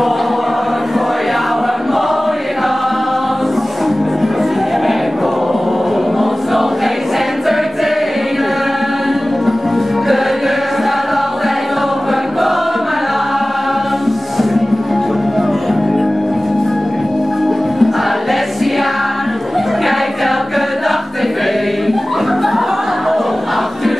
sta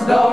op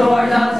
eigen